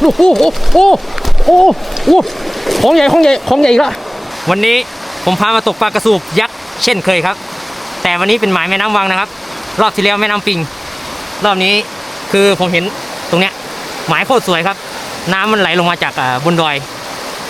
โอ้โหโอ้โหโอ้ของใหญ่ของใหญ่ของใหญ่อีกละวันนี้ผมพามาตกปลากระสูบยักษ์เช่นเคยครับ แต่วันนี้เป็นหมายแม่น้ำวังนะครับ รอบที่แล้วแม่น้ำปิง รอบนี้คือผมเห็นตรงเนี้ยหมายโคตรสวยครับ น้ำมันไหลลงมาจากบนดอย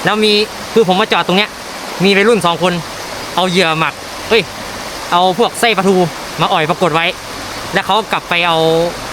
แล้วมีคือผมมาจอดตรงเนี้ย มีวัยรุ่นสองคน เอาเหยื่อหมักเอ้ยเอาพวกไส้ปลาทูมาอ่อยปรากฏไว้ แล้วเขากลับไปเอา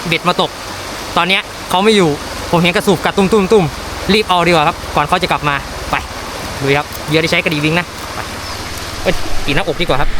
เบ็ดมาตก ตอนเนี้ยเขาไม่อยู่ ผมเห็นกระสูบกัดตุ้มตุ้มตุ้มรีบเอาดีกว่าครับ ก่อนเขาจะกลับมาไปดูครับเยื่อที่ใช้กระดีวิงนะไปเอ้ยปีหน้าอกดีกว่าครับ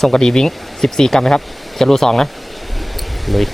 ส่งกระดีวิง14 กรัมนะครับจะรูสองนะลุย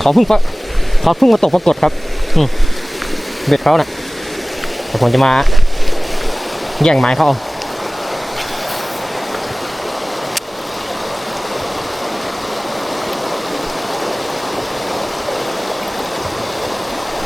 เขาเพิ่งเขาเพิ่งมาตกปรากฏครับอืมเบ็ดเขาน่ะแต่ผมจะมาแย่งไม้เขาเอา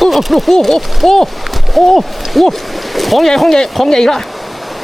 โอ้โหโอ้โอ้โอ้ของใหญ่ของใหญ่ของใหญ่กและ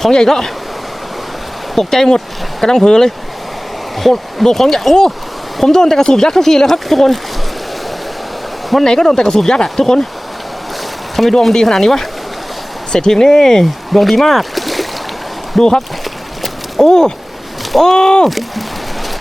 ของใหญ่กและตกใจหมดกำลังเผลอเลยโคตรโดนของใหญ่โอ้ผมโดนแต่กระสูบยักษ์ทุกทีเลยครับ ทุกคนวันไหนก็โดนแต่กระสูบยักษ์อะทุกคนทำไมดวงมันดีขนาดนี้วะเศรษฐีมนี่ดวงดีมาก ดูครับ โอ้โอ้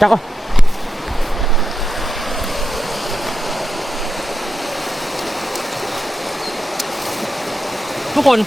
จักอะ ทุกคน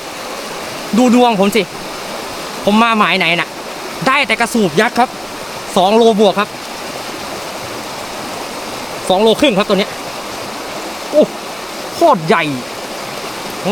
ดูดวงผมสิ ผมมาหมายไหนน่ะ ได้แต่กระสูบยักษ์ครับสองโลบวกครับสองโลครึ่งครับตัวเนี้ยโอ้โคตรใหญ่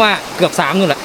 ว่าเกือบสามนู่นแหละ